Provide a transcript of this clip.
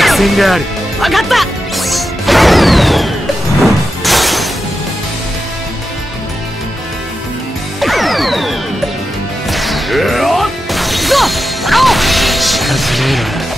作戦がある。分かった。近づけえな